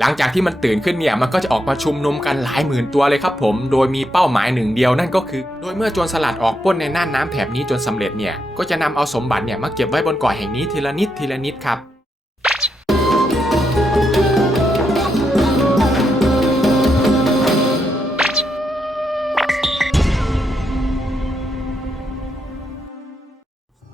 หลังจากที่มันตื่นขึ้นเนี่ยมันก็จะออกมาชุมนุมกันหลายหมื่นตัวเลยครับผม โดยมีเป้าหมายหนึ่งเดียวนั่นก็คือ โดยเมื่อโจรสลัดออกป้นในน่านน้ำแถบนี้จนสำเร็จเนี่ยก็จะนำเอาสมบัติเนี่ยมาเก็บไว้บนเกาะแห่งนี้ทีละนิดทีละนิดครับ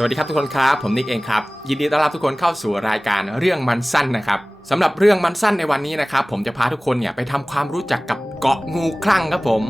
สวัสดีครับทุกคนครับ ผมนิกเองครับ ยินดีต้อนรับทุกคนเข้าสู่รายการเรื่องมันสั้นนะครับสำหรับเรื่องมันสั้นในวันนี้นะครับ ผมจะพาทุกคนเนี่ยไปทำความรู้จักกับเกาะงูคลั่งครับผม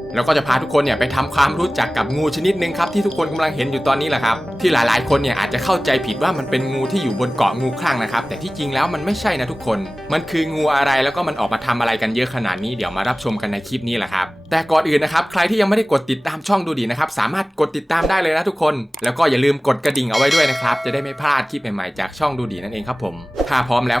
แล้วก็จะพาทุกคนเนี่ยไปทำความรู้จักกับงูชนิดหนึ่งครับที่ทุกคนกำลังเห็นอยู่ตอนนี้แหละครับที่หลายๆ คนเนี่ยอาจจะเข้าใจผิดว่ามันเป็นงูที่อยู่บนเกาะงูคลั่งนะครับแต่ที่จริงแล้วมันไม่ใช่นะทุกคน มันคืองูอะไรแล้วก็มันออกมาทำอะไรกันเยอะขนาดนี้เดี๋ยวมารับชมกันในคลิปนี้แหละครับแต่ก่อนอื่นนะครับใครที่ยังไม่ได้กดติดตามช่องดูดีนะครับสามารถกดติดตามได้เลยนะทุกคน แล้วก็อย่าลืมกดกระดิ่งเอาไว้ด้วยนะครับจะได้ไม่พลาดคลิปใหม่ๆจากช่องดูดีนั่นเองครับผมถ้าพร้อมแล้ว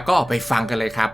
ก็ไปฟังกันเลยครับ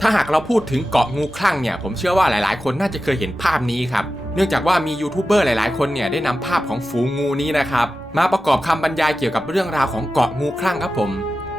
ถ้าหากเราพูดถึงเกาะงูคลั่งเนี่ยผมเชื่อว่าหลายๆ คนน่าจะเคยเห็นภาพนี้ครับเนื่องจากว่ามียูทูบเบอร์หลายๆ คนเนี่ยได้นำภาพของฝูงงูนี้นะครับมาประกอบคำบรรยายเกี่ยวกับเรื่องราวของเกาะงูคลั่งครับผม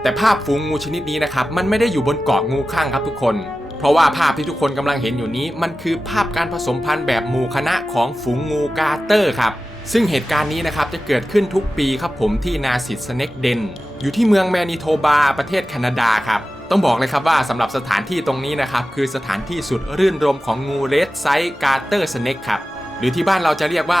แต่ภาพฝูงงูชนิดนี้นะครับมันไม่ได้อยู่บนเกาะงูคลั่งครับทุกคน เพราะว่าภาพที่ทุกคนกำลังเห็นอยู่นี้ มันคือภาพการผสมพันธุ์แบบหมู่คณะของฝูงงูกาเตอร์ครับซึ่งเหตุการณ์นี้นะครับจะเกิดขึ้นทุกปีครับผมที่นาซิตสเน็กเดนอยู่ที่เมืองแมนิโทบาประเทศแคนาดาครับ ต้องบอกเลยครับว่าสำหรับสถานที่ตรงนี้นะครับ คือสถานที่สุดรื่นรมของงูเลดไซส์กาเตอร์สเน็กครับหรือที่บ้านเราจะเรียกว่า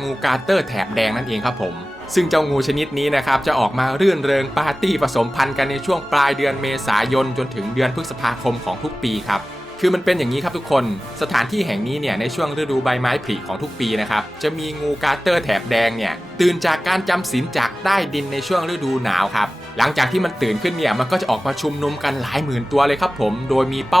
งูกาเตอร์แถบแดงนั่นเองครับผม ซึ่งเจ้างูชนิดนี้นะครับจะออกมารื่นเริงปาร์ตี้ผสมพันธุ์กันในช่วงปลายเดือนเมษายนจนถึงเดือนพฤษภาคมของทุกปีครับคือมันเป็นอย่างนี้ครับทุกคน สถานที่แห่งนี้เนี่ยในช่วงฤดูใบไม้ผลิของทุกปีนะครับจะมีงูกาเตอร์แถบแดงเนี่ยตื่นจากการจำศีลจากใต้ดินในช่วงฤดูหนาวครับ หลังจากที่มันตื่นขึ้นเนี่ยมันก็จะออกมาชุมนุมกันหลายหมื่นตัวเลยครับผมโดยมีเป้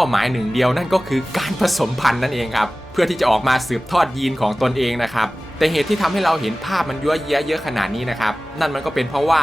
าหมายหนึ่งเดียวนั่นก็คือการผสมพันธุ์นั่นเองครับเพื่อที่จะออกมาสืบทอดยีนของตนเองนะครับแต่เหตุที่ทำให้เราเห็นภาพมันยั่วเย้ยเยอะขนาดนี้นะครับนั่นมันก็เป็นเพราะว่า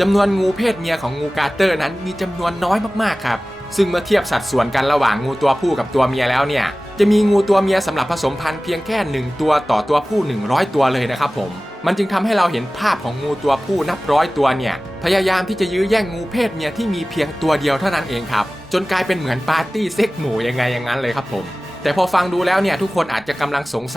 จำนวนงูเพศเมียของงูกาเตอร์นั้นมีจำนวนน้อยมากๆครับซึ่งเมื่อเทียบสัดส่วนกันระหว่างงูตัวผู้กับตัวเมียแล้วเนี่ยจะมีงูตัวเมียสำหรับผสมพันธุ์เพียงแค่ 1 ตัวต่อตัวผู้ 100 ตัวเลยนะครับผม มันจึงทำให้เราเห็นภาพของงูตัวผู้นับร้อยตัวเนี่ย พยายามที่จะยื้อแย่งงูเพศเมียที่มีเพียงตัวเดียวเท่านั้นเองครับ จนกลายเป็นเหมือนปาร์ตี้เซ็กหมูยังไงอย่างนั้นเลยครับผม แต่พอฟังดูแล้วเนี่ยทุกคนอาจจะกำลังสงส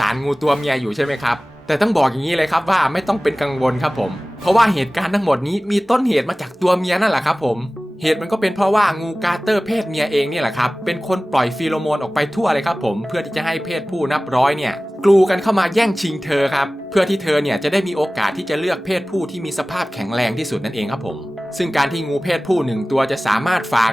ารงูตัวเมียอยู่ใช่ไหมครับ แต่ต้องบอกอย่างนี้เลยครับว่าไม่ต้องเป็นกังวลครับผม เพราะว่าเหตุการณ์ทั้งหมดนี้มีต้นเหตุมาจากตัวเมียนั่นแหละครับผมเหตุมันก็เป็นเพราะว่างูกาเตอร์เพศเมียเองเนี่ยแหละครับ เป็นคนปล่อยฟีโรโมนออกไปทั่วเลยครับผม เพื่อที่จะให้เพศผู้นับร้อยเนี่ย กลูกันเข้ามาแย่งชิงเธอครับ เพื่อที่เธอเนี่ยจะได้มีโอกาสที่จะเลือกเพศผู้ที่มีสภาพแข็งแรงที่สุดนั่นเองครับผม ซึ่งการที่งูเพศผู้หนึ่งตัวจะสามารถฝ่า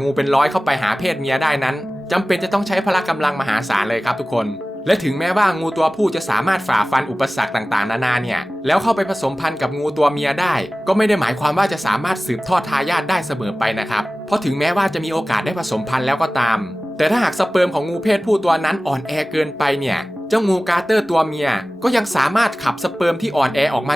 งูเป็นร้อยเข้าไปหาเพศเมียได้นั้นจำเป็นจะต้องใช้พละกำลังมหาศาลเลยครับทุกคน และถึงแม้ว่างูตัวผู้จะสามารถฝ่าฟันอุปสรรคต่างๆ นานาเนี่ย แล้วเข้าไปผสมพันธุ์กับงูตัวเมียได้ ก็ไม่ได้หมายความว่าจะสามารถสืบทอดทายาทได้เสมอไปนะครับ เพราะถึงแม้ว่าจะมีโอกาสได้ผสมพันธุ์แล้วก็ตาม แต่ถ้าหากสเปิร์มของงูเพศผู้ตัวนั้นอ่อนแอเกินไปเนี่ย เจ้างูกาเตอร์ตัวเมียก็ยังสามารถขับสเปิร์มที่อ่อนแอออกมา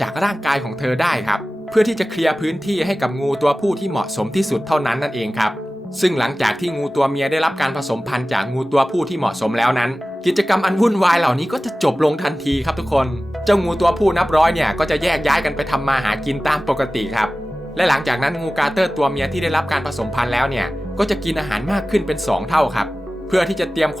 จากร่างกายของเธอได้ครับ เพื่อที่จะเคลียร์พื้นที่ให้กับงูตัวผู้ที่เหมาะสมที่สุดเท่านั้นนั่นเองครับ ซึ่งหลังจากที่งูตัวเมียได้รับการผสมพันธุ์จากงูตัวผู้ที่เหมาะสมแล้วนั้น กิจกรรมอันวุ่นวายเหล่านี้ก็จะจบลงทันทีครับทุกคน เจ้างูตัวผู้นับร้อยเนี่ยก็จะแยกย้ายกันไปทำมาหากินตามปกติครับ และหลังจากนั้นงูกาเตอร์ตัวเมียที่ได้รับการผสมพันธุ์แล้วเนี่ยก็จะกินอาหารมากขึ้นเป็น 2 เท่าครับ เพื่อที่จะเตรียมค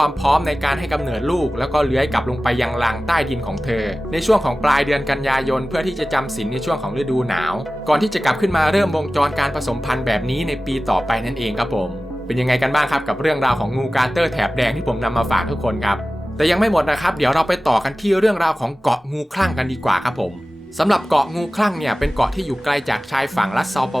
วามพร้อมในการให้กำเนิดลูก แล้วก็เลื้อยกลับลงไปยังรังใต้ดินของเธอ ในช่วงของปลายเดือนกันยายน เพื่อที่จะจำศีลในช่วงของฤดูหนาว ก่อนที่จะกลับขึ้นมาเริ่มวงจรการผสมพันธุ์แบบนี้ในปีต่อไปนั่นเองครับผม เป็นยังไงกันบ้างครับกับเรื่องราวของงูกาเตอร์แถบแดงที่ผมนำมาฝากทุกคนครับแต่ยังไม่หมดนะครับ เดี๋ยวเราไปต่อกันที่เรื่องราวของเกาะงูคลั่งกันดีกว่าครับผม สำหรับเกาะงูคลั่งเนี่ยเป็นเกาะที่อยู่ไกลจากชายฝั่งรัสเซาเปา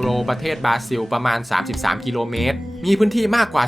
โลประเทศบราซิลประมาณ 33 กิโลเมตร มีพื้นที่มากกว่า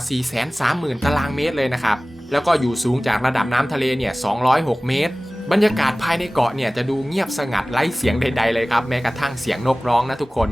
430,000 ตารางเมตรเลยนะครับ แล้วก็อยู่สูงจากระดับน้ำทะเลเนี่ย 206 เมตร บรรยากาศภายในเกาะเนี่ยจะดูเงียบสงัดไร้เสียงใด ๆ เลยครับ แม้กระทั่งเสียงนกร้องนะทุกคน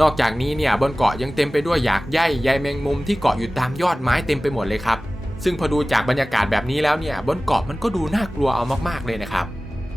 นอกจากนี้เนี่ยบนเกาะยังเต็มไปด้วยหยากใยใยแมงมุมที่เกาะอยู่ตามยอดไม้เต็มไปหมดเลยครับ ซึ่งพอดูจากบรรยากาศแบบนี้แล้วเนี่ยบนเกาะมันก็ดูน่ากลัวเอามากๆเลยนะครับ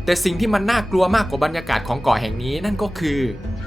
แต่สิ่งที่มันน่ากลัวมากกว่าบรรยากาศของเกาะแห่งนี้นั่นก็คือ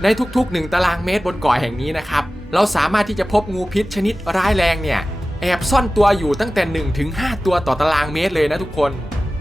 ในทุกๆ 1 ตารางเมตรบนเกาะแห่งนี้นะครับ เราสามารถที่จะพบงูพิษชนิดร้ายแรงเนี่ยแอบซ่อนตัวอยู่ตั้งแต่1ถึง5ตัวต่อตารางเมตรเลยนะทุกคน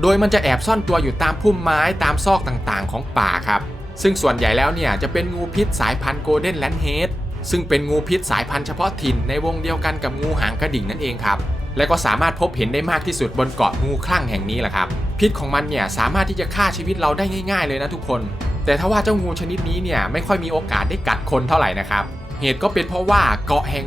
โดยมันจะแอบซ่อนตัวอยู่ตามพุ่มไม้ตามซอกต่างๆ ของป่าครับ ซึ่งส่วนใหญ่แล้วเนี่ยจะเป็นงูพิษสายพันธุ์โกลเด้นแลนเฮดซึ่งเป็นงูพิษสายพันธุ์เฉพาะถิ่นในวงเดียวกันกับงูหางกระดิ่งนั่นเองครับ และก็สามารถพบเห็นได้มากที่สุดบนเกาะงูคลั่งแห่งนี้แหละครับ พิษของมันเนี่ยสามารถที่จะฆ่าชีวิตเราได้ง่าย ๆ เลยนะทุกคน แต่ถ้าว่าเจ้างูชนิดนี้เนี่ยไม่ค่อยมีโอกาสได้กัดคนเท่าไหร่นะครับ เหตุก็เป็นเพราะว่าเกาะแห่ง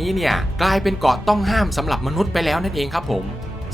นี้เนี่ยกลายเป็นเกาะต้องห้ามสำหรับมนุษย์ไปแล้วนั่นเองครับผม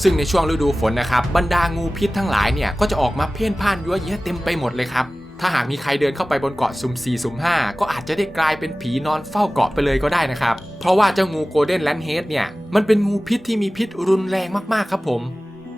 ซึ่งในช่วงฤดูฝนนะครับบรรดางูพิษทั้งหลายเนี่ยก็จะออกมาเพ่นพ่านยั่วเยะเต็มไปหมดเลยครับถ้าหากมีใครเดินเข้าไปบนเกาะสุ่ม4สุ่ม5 ก็อาจจะได้กลายเป็นผีนอนเฝ้าเกาะไปเลยก็ได้นะครับ เพราะว่าเจ้างูโกลเด้นแลนเฮดเนี่ย มันเป็นงูพิษที่มีพิษรุนแรงมากๆครับผม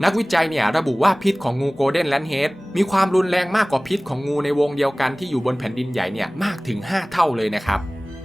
นักวิจัยเนี่ยระบุว่าพิษของงูโกลเด้นแลนเฮดมีความรุนแรงมากกว่าพิษของงูในวงเดียวกันที่อยู่บนแผ่นดินใหญ่เนี่ยมากถึง 5 เท่าเลยนะครับ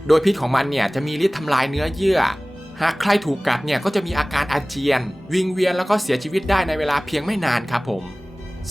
โดยพิษของมันเนี่ยจะมีฤทธิ์ทำลายเนื้อเยื่อ หากใครถูกกัดเนี่ยก็จะมีอาการอาเจียน วิงเวียนแล้วก็เสียชีวิตได้ในเวลาเพียงไม่นานครับผม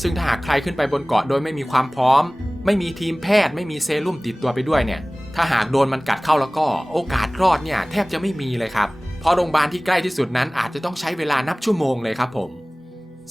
ซึ่งถ้าหากใครขึ้นไปบนเกาะโดยไม่มีความพร้อม ไม่มีทีมแพทย์ ไม่มีเซรุ่มติดตัวไปด้วยเนี่ย ถ้าหากโดนมันกัดเข้าแล้วก็โอกาสรอดเนี่ยแทบจะไม่มีเลยครับ เพราะโรงพยาบาลที่ใกล้ที่สุดนั้นอาจจะต้องใช้เวลานับชั่วโมงเลยครับผม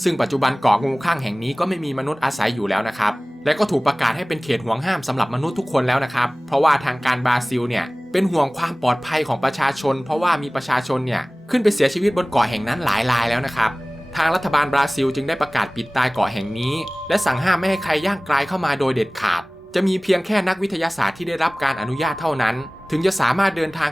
ซึ่งปัจจุบันเกาะงูข้างแห่งนี้ก็ไม่มีมนุษย์อาศัยอยู่แล้วนะครับ และก็ถูกประกาศให้เป็นเขตห่วงห้ามสำหรับมนุษย์ทุกคนแล้วนะครับ เพราะว่าทางการบราซิลเนี่ยเป็นห่วงความปลอดภัยของประชาชน เพราะว่ามีประชาชนเนี่ยขึ้นไปเสียชีวิตบนเกาะแห่งนั้นหลายรายแล้วนะครับ ทางรัฐบาลบราซิลจึงได้ประกาศปิดตายเกาะแห่งนี้ และสั่งห้ามไม่ให้ใครย่างกลายเข้ามาโดยเด็ดขาด จะมีเพียงแค่นักวิทยาศาสตร์ที่ได้รับการอนุญาตเท่านั้น ถึงจะสามารถเดินทาง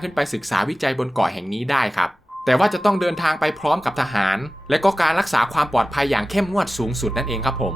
ขึ้นไปศึกษาวิจัยบนเกาะแห่งนี้ได้ครับ แต่ว่าจะต้องเดินทางไปพร้อมกับทหาร และก็การรักษาความปลอดภัยอย่างเข้มงวดสูงสุดนั่นเองครับผม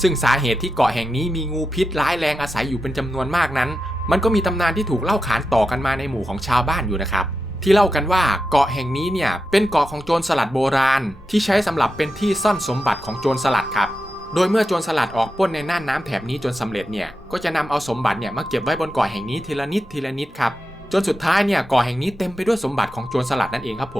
ซึ่งสาเหตุที่เกาะแห่งนี้มีงูพิษร้ายแรงอาศัยอยู่เป็นจำนวนมากนั้น มันก็มีตำนานที่ถูกเล่าขานต่อกันมาในหมู่ของชาวบ้านอยู่นะครับที่เล่ากันว่าเกาะแห่งนี้เนี่ยเป็นเกาะของโจรสลัดโบราณ ที่ใช้สำหรับเป็นที่ซ่อนสมบัติของโจรสลัดครับ โดยเมื่อโจรสลัดออกป้นในน่านน้ำแถบนี้จนสำเร็จเนี่ยก็จะนำเอาสมบัติเนี่ยมาเก็บไว้บนเกาะแห่งนี้ทีละนิดทีละนิดครับ จนสุดท้ายเนี่ยเกาะแห่งนี้เต็มไปด้วยสมบัติของโจรสลัดนั่นเองครับผ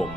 ม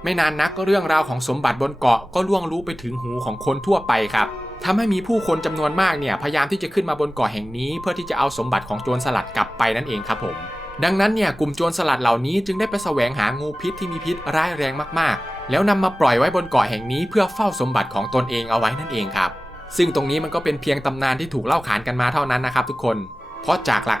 ไม่นานนักก็เรื่องราวของสมบัติบนเกาะก็ล่วงรู้ไปถึงหูของคนทั่วไปครับทำให้มีผู้คนจำนวนมากเนี่ยพยายามที่จะขึ้นมาบนเกาะแห่งนี้ เพื่อที่จะเอาสมบัติของโจรสลัดกลับไปนั่นเองครับผม ดังนั้นเนี่ยกลุ่มโจรสลัดเหล่านี้จึงได้ไปแสวงหางูพิษที่มีพิษร้ายแรงมากๆ แล้วนำมาปล่อยไว้บนเกาะแห่งนี้เพื่อเฝ้าสมบัติของตนเองเอาไว้นั่นเองครับ ซึ่งตรงนี้มันก็เป็นเพียงตำนานที่ถูกเล่าขานกันมาเท่านั้นนะครับทุกคน เพราะจากหลัก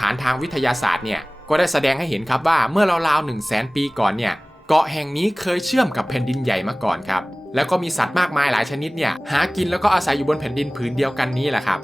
ฐานทางวิทยาศาสตร์เนี่ย ก็ได้แสดงให้เห็นครับว่าเมื่อราวๆ1 0 0 0 0แสนปีก่อนเนี่ยเกาะแห่งนี้เคยเชื่อมกับแผ่นดินใหญ่มาก่อนครับ แล้วก็มีสัตว์มากมายหลายชนิดเนี่ยหากินแล้วก็อาศัยอยู่บนแผ่นดินผืนเดียวกันนี้แหละครับ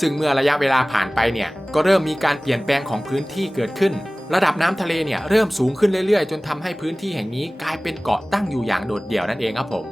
ซึ่งเมื่อระยะเวลาผ่านไปเนี่ยก็เริ่มมีการเปลี่ยนแปลงของพื้นที่เกิดขึ้น ระดับน้ำทะเลเนี่ยเริ่มสูงขึ้นเรื่อยๆ จนทำให้พื้นที่แห่งนี้กลายเป็นเกาะตั้งอยู่อย่างโดดเดี่ยวนั่นเองครับผม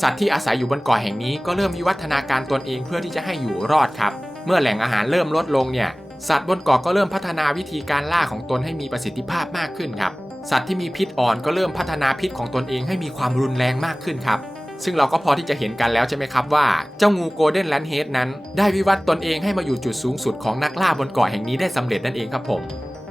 สัตว์ที่อาศัยอยู่บนเกาะแห่งนี้ก็เริ่มวิวัฒนาการตนเองเพื่อที่จะให้อยู่รอดครับ เมื่อแหล่งอาหารเริ่มลดลงเนี่ย สัตว์บนเกาะก็เริ่มพัฒนาวิธีการล่าของตนให้มีประสิทธิภาพมากขึ้นครับ สัตว์ที่มีพิษอ่อนก็เริ่มพัฒนาพิษของตนเองให้มีความรุนแรงมากขึ้นครับ ซึ่งเราก็พอที่จะเห็นกันแล้วใช่ไหมครับว่าเจ้างูโกลเด้นแลนเฮดนั้นได้วิวัฒน์ตนเองให้มาอยู่จุดสูงสุดของนักล่าบนเกาะแห่งนี้ได้สำเร็จนั่นเองครับผม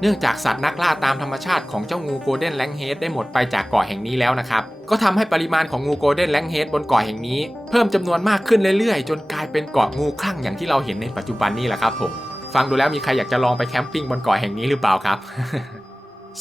เนื่องจากสัตว์นักล่าตามธรรมชาติของเจ้างูโกลเด้นแลงเฮดได้หมดไปจากเกาะแห่งนี้แล้วนะครับ ก็ทำให้ปริมาณของงูโกลเด้นแลงเฮดบนเกาะแห่งนี้ เพิ่มจำนวนมากขึ้นเรื่อยๆ จนกลายเป็นเกาะงูคลั่งอย่างที่เราเห็นในปัจจุบันนี้แหละครับผม ฟังดูแล้วมีใครอยากจะลองไปแคมปิ้งบนเกาะแห่งนี้หรือเปล่าครับ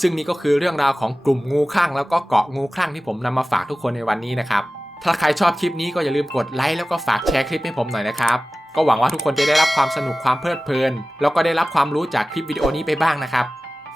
ซึ่งนี่ก็คือเรื่องราวของกลุ่มงูคลั่งแล้วก็เกาะงูคลั่งที่ผมนำมาฝากทุกคนในวันนี้นะครับ ถ้าใครชอบคลิปนี้ก็อย่าลืมกดไลค์แล้วก็ฝากแชร์คลิปให้ผมหน่อยนะครับก็หวังว่าทุกคนจะได้รับความสนุกความเพลิดเพลิน แล้วก็ได้รับความรู้จากคลิปวิดีโอนี้ไปบ้างนะครับ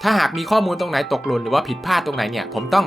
ถ้าหากมีข้อมูลตรงไหนตกหล่นหรือว่าผิดพลาดตรงไหนเนี่ยผมต้อง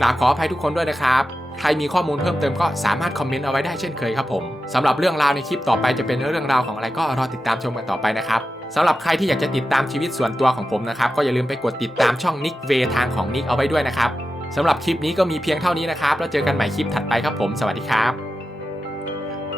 กราบขออภัยทุกคนด้วยนะครับ ใครมีข้อมูลเพิ่มเติมก็สามารถคอมเมนต์เอาไว้ได้เช่นเคยครับผมสำหรับเรื่องราวในคลิปต่อไปจะเป็นเรื่องราวของอะไรก็รอติดตามชมกันต่อไปนะครับสำหรับใครที่อยากจะติดตามชีวิตส่วนตัวของผมนะครับก็อย่าลืมไปกดติดตามช่องนิกเวทางของนิกเอาไว้ด้วยนะครับสำหรับคลิปนี้ก็มีเพียงเท่านี้นะครับแล้วเจอกันใหม่คลิปถัดไปครับผม สวัสดีครับ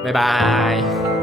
บ๊ายบาย